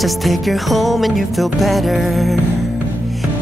Just take her home and you feel better.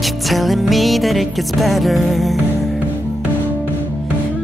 Keep telling me that it gets better.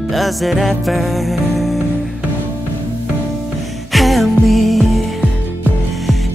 Does it ever? Help me.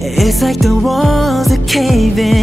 It's like the walls are caving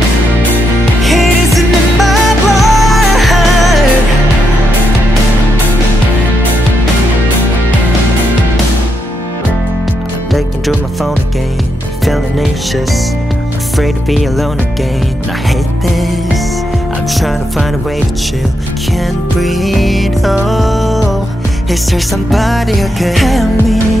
through my phone again, feeling anxious, afraid to be alone again. I hate this. I'm trying to find a way to chill, can't breathe. Oh, is there somebody who could help me?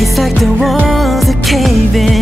It's like the walls are caving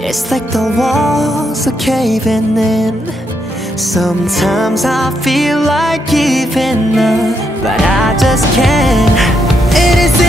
It's like the walls are caving in. Sometimes I feel like giving up, but I just can't. It isn't